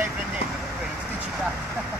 stai prendendo per quello, sticicata.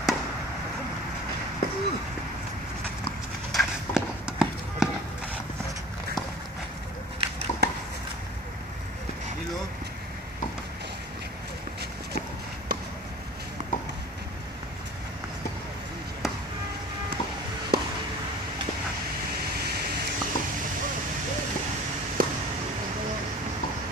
Dillo?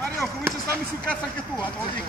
Mario, comincia a starmi sul cazzo anche tu, eh, te lo dico.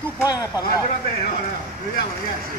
Tu poi ne Va parliamo. bene, no, no. Vediamo ragazzi.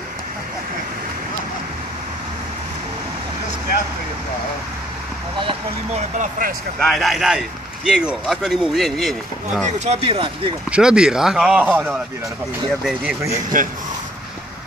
Non schiatto io qua. eh. Ma vai acqua al limone, bella fresca. Dai, dai, dai. Diego, acqua di mu, vieni, vieni. No, Diego, c'è la birra Diego. C'è la birra? No, no, la birra no. Vieni, bene, Diego.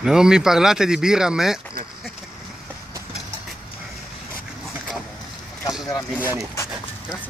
Non mi parlate di birra a me. Caldo veramente. Vieni,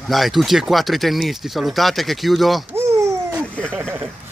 Dai, tutti e quattro i tennisti, salutate che chiudo.